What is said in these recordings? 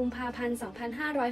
คุณพาพัน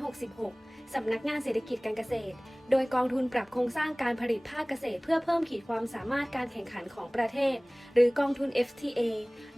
2566 สำนักงานเศรษฐกิจการเกษตร โดยกองทุนปรับโครงสร้างการผลิตภาคเกษตร เพื่อเพิ่มขีดความสามารถการแข่งขันของประเทศ หรือกองทุน FTA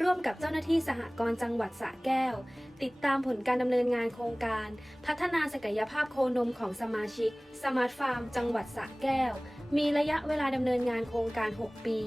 ร่วมกับเจ้าหน้าที่สหกรณ์จังหวัดสระแก้ว ติดตามผลการดำเนินงานโครงการ พัฒนาศักยภาพโคนมของสมาชิก สมาร์ทฟาร์ม จังหวัดสระแก้ว มีระยะเวลาดำเนินงานโครงการ 6 ปี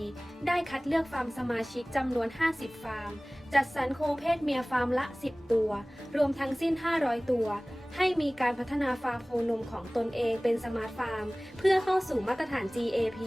ได้คัดเลือกฟาร์มสมาชิกจำนวน 50 ฟาร์ม จัดสรรโคเพศเมียฟาร์มละ 10 ตัว รวมทั้งสิ้น 500 ตัว ให้มีการพัฒนาฟาร์มโคนมของตนเองเป็นสมาร์ทฟาร์ม เพื่อเข้าสู่มาตรฐาน GAP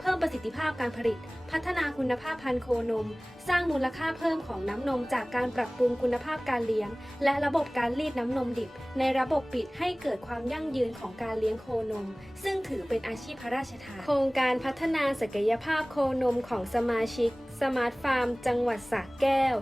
เพิ่มประสิทธิภาพการผลิต พัฒนาคุณภาพพันธุ์โคนม สร้างมูลค่าเพิ่มของน้ำนมจากการปรับปรุงคุณภาพการเลี้ยง และระบบการรีดน้ำนมดิบ ในระบบปิดให้เกิดความยั่งยืนของการเลี้ยงโคนม ซึ่งถือเป็นอาชีพพระราชทาน โครงการพัฒนาศักยภาพโคนมของสมาชิก สมาร์ทฟาร์ม จังหวัดสระแก้ว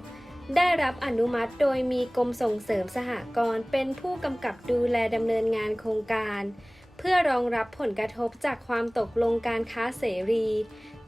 ได้รับอนุมัติโดยมีกรมส่งเสริมสหกรณ์เป็นผู้กำกับดูแลดำเนินงานโครงการ เพื่อรองรับผลกระทบจากความตกลงการค้าเสรี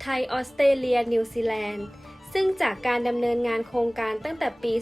ไทยออสเตรเลีย นิวซีแลนด์ ซึ่งจากการดำเนินงานโครงการตั้งแต่ปี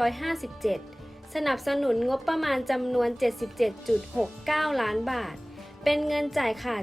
2557 สนับสนุนงบประมาณจำนวน 77.69 ล้านบาท เป็นเงินจ่ายขาด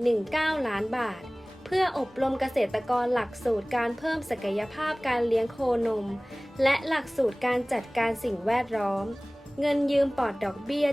4.19 ล้านบาท พื่ออบรมเกษตรกรหลักสูตรการเพิ่มศักยภาพการเลี้ยงโคนม และหลักสูตรการจัดการสิ่งแวดล้อม เงินยืมปลอดดอกเบี้ย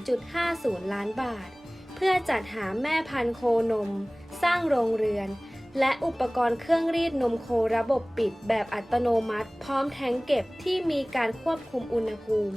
73.50 ล้านบาท เพื่อจัดหาแม่พันธุ์โคนม สร้างโรงเรือน และอุปกรณ์เครื่องรีดนมโคระบบปิดแบบอัตโนมัติ พร้อมแทงเก็บที่มีการควบคุมอุณหภูมิ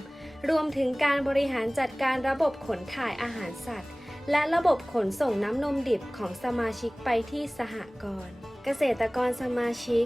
รวมถึงการบริหารจัดการระบบขนถ่ายอาหารสัตว์ และระบบขนส่งน้ำนมดิบของสมาชิกไปที่สหกรณ์เกษตรกรสมาชิก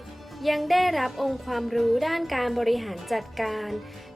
ยังได้รับองค์ความรู้ด้านการบริหารจัดการ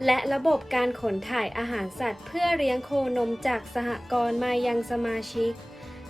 และระบบการขนถ่ายอาหารสัตว์ เพื่อเลี้ยงโคนมจากสหกรณ์มายังสมาชิก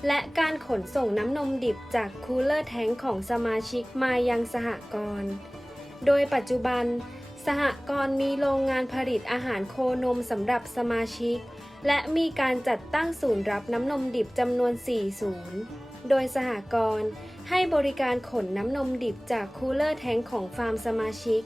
และการขนส่งน้ำนมดิบจากคูลเลอร์แทงของสมาชิกมายังสหกรณ์โดยปัจจุบัน สหกรณ์มีโรงงานผลิตอาหารโคนมสำหรับสมาชิก และมีการจัดตั้งศูนย์รับน้ำนมดิบจำนวน 4 ศูนย์ โดยสหกรณ์ให้บริการขนน้ำนมดิบจากคูลเลอร์แทงของฟาร์มสมาชิก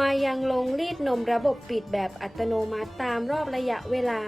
มายังโรงรีดนมระบบปิดแบบอัตโนมัติตามรอบระยะเวลา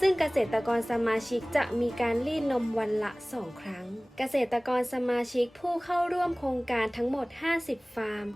ซึ่งเกษตรกรสมาชิกจะมีการรีดนมวันละ 2 ครั้ง เกษตรกรสมาชิกผู้เข้าร่วมโครงการทั้งหมด 50 ฟาร์ม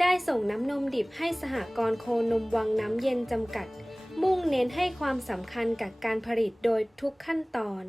ได้ส่งน้ำนมดิบให้สหกรณ์โคนมวังน้ำเย็นจำกัด มุ่งเน้นให้ความสำคัญกับการผลิตโดยทุกขั้นตอน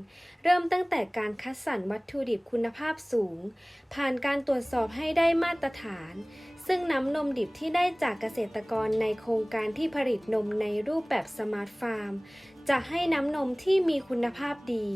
เริ่มตั้งแต่การคัดสรรวัตถุดิบคุณภาพสูง ผ่านการตรวจสอบให้ได้มาตรฐาน ซึ่งน้ำนมดิบที่ได้จากเกษตรกรในโครงการที่ผลิตนมในรูปแบบสมาร์ทฟาร์ม จะให้น้ำนมที่มีคุณภาพดี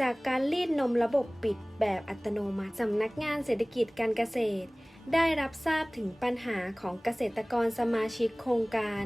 จากการรีดนมระบบปิดแบบอัตโนมัติสำนักงานเศรษฐกิจการเกษตร ได้รับทราบถึงปัญหาของเกษตรกรสมาชิกโครงการ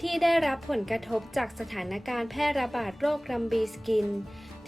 ที่ได้รับผลกระทบจากสถานการณ์แพร่ระบาดโรครัมบีสกิน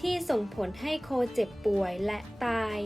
ที่ส่งผลให้โคเจ็บป่วยและตาย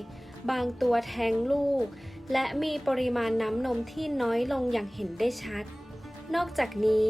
บางตัวแท้งลูก และมีปริมาณน้ำนมที่น้อยลงอย่างเห็นได้ชัด นอกจากนี้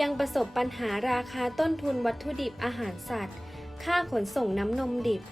ยังประสบปัญหาราคาต้นทุนวัตถุดิบอาหารสัตว์ ค่าขนส่งน้ำนมดิบ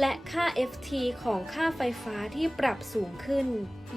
และค่า FT ของค่าไฟฟ้าที่ปรับสูงขึ้น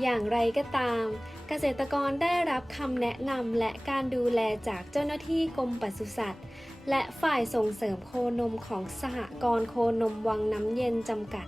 อย่างไรก็ตาม เกษตรกรได้รับคำแนะนำและการดูแลจากเจ้าหน้าที่กรมปศุสัตว์ และฝ่ายส่งเสริมโคนมของสหกรณ์โคนมวังน้ำเย็นจำกัด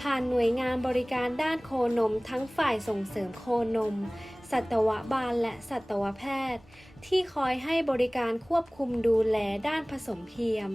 ผ่านหน่วยงานบริการด้านโคนมทั้งฝ่ายส่งเสริมโคนม สัตวบาลและสัตวแพทย์ ที่คอยให้บริการควบคุมดูแลด้านผสมเทียม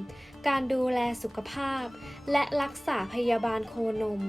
การดูแลสุขภาพ และรักษาพยาบาลโคนม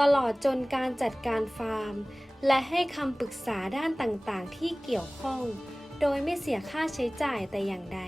ตลอดจนการจัดการฟาร์ม และให้คำปรึกษาด้านต่างๆ ที่เกี่ยวข้อง โดยไม่เสียค่าใช้จ่ายแต่อย่างใด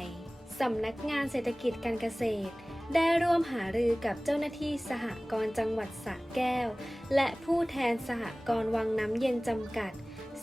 สำนักงานเศรษฐกิจการเกษตรได้ร่วมหารือกับเจ้าหน้าที่สหกรณ์จังหวัดสระแก้ว และผู้แทนสหกรณ์วังน้ำเย็นจำกัด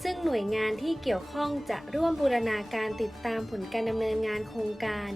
ซึ่งหน่วยงานที่เกี่ยวข้องจะร่วมบูรณาการติดตามผลการดำเนินงานโครงการ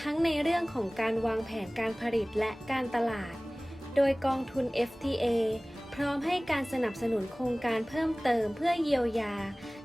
ทั้งในเรื่องของการวางแผนการผลิตและการตลาด โดยกองทุน FTA พร้อมให้การสนับสนุนโครงการเพิ่มเติมเพื่อเยียวยา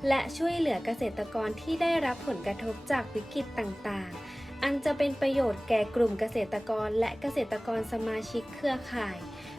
และช่วยเหลือเกษตรกรที่ได้รับผลกระทบจากวิกฤตต่างๆ อันจะเป็นประโยชน์แก่กลุ่มเกษตรกรและเกษตรกรสมาชิกเครือข่าย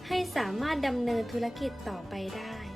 ให้สามารถดำเนินธุรกิจต่อไปได้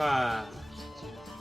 ก็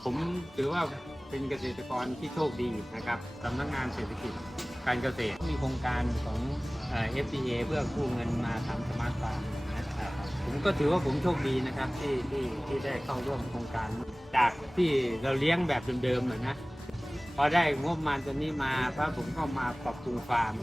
ผมถือว่าเป็นเกษตรกรที่โชคดีนะครับสำนักงานเศรษฐกิจการเกษตรมีโครงการของเอ่อ FTA เพื่อกู้เงินมาทำสมาร์ทฟาร์มนะครับผมก็ถือว่าผมโชคดีนะครับที่ที่ที่ได้เข้าร่วมโครงการจากที่เราเลี้ยงแบบเดิมๆเหมือนนะ พอได้งบมาตัวนี้มาพระผมก็มาปรับปรุงฟาร์ม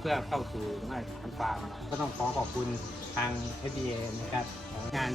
เพื่อเข้าสู่มาตรฐานฟาร์มก็ต้องขอขอบคุณทาง FDA นะครับของงาน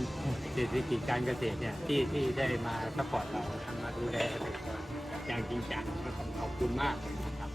เศรษฐกิจการเกษตรเนี่ยที่ที่ได้มาสปอร์ตเราทำมาดูแลอย่างจริงจังก็ต้องขอบคุณมากเลยนะครับ